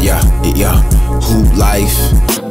Yeah, yeah, hoop life.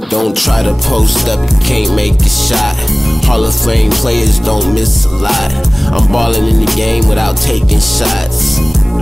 Don't try to post up, you can't make a shot. Hall of Fame players don't miss a lot. I'm balling in the game without taking shots.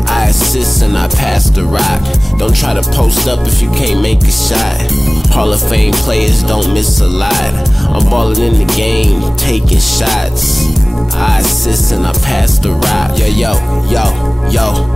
I assist and I pass the rock. Don't try to post up if you can't make a shot. Hall of Fame players don't miss a lot. I'm balling in the game, taking shots. I assist and I pass the rock. Yo, yo, yo, yo, yo.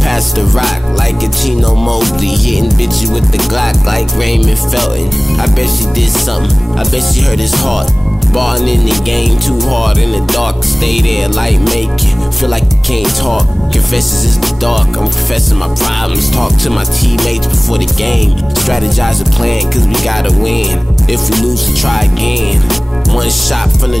The rock like Cuttino Mobley, hitting bitches with the Glock like Raymond Felton. I bet she did something, I bet she hurt his heart. Ballin' in the game too hard in the dark, stay there, light making. Feel like you can't talk. Confesses is the dark, I'm confessing my problems. Talk to my teammates before the game. Strategize a plan, cause we gotta win. If we lose, we try again. One shot from the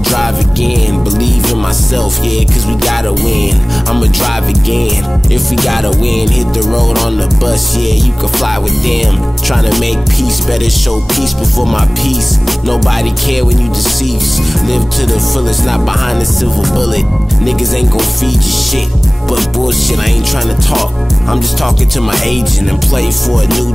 drive again. Believe in myself, yeah, cause we gotta win. I'ma drive again. If we gotta win, hit the road on the bus, yeah, you can fly with them. Trying to make peace, better show peace before my peace. Nobody care when you deceased. Live to the fullest, not behind a silver bullet. Niggas ain't gon' feed you shit. But bullshit, I ain't trying to talk. I'm just talking to my agent and play for a new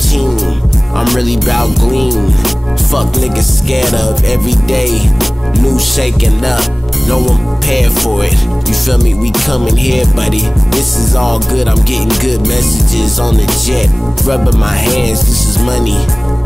team. I'm really bout gleam. Fuck niggas scared of every day. New shaking up. No one prepared for it. You feel me? We coming here, buddy. This is all good. I'm getting good messages on the jet. Rubbing my hands, this is money.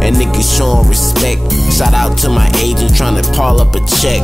And niggas showing respect. Shout out to my agent trying to call up a check.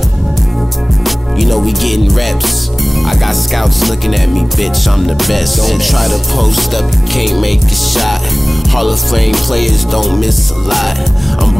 You know we getting reps. I got scouts looking at me, bitch. I'm the best. Don't try to post up, you can't make a shot. Hall of Fame players don't miss a lot.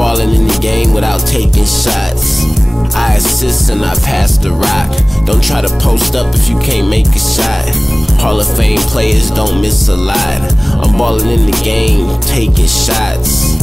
I'm balling in the game without taking shots. I assist and I pass the rock. Don't try to post up if you can't make a shot. Hall of Fame players don't miss a lot. I'm balling in the game, taking shots.